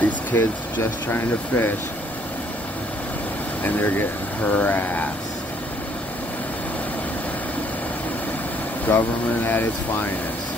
These kids just trying to fish and they're getting harassed. Government at its finest.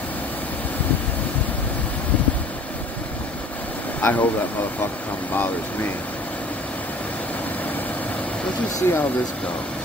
I hope that motherfucker comes and bothers me. Let's just see how this goes.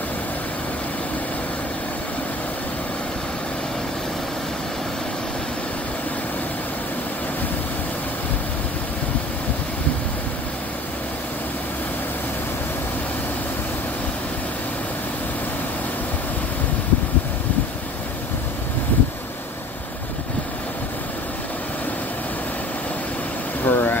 over uh,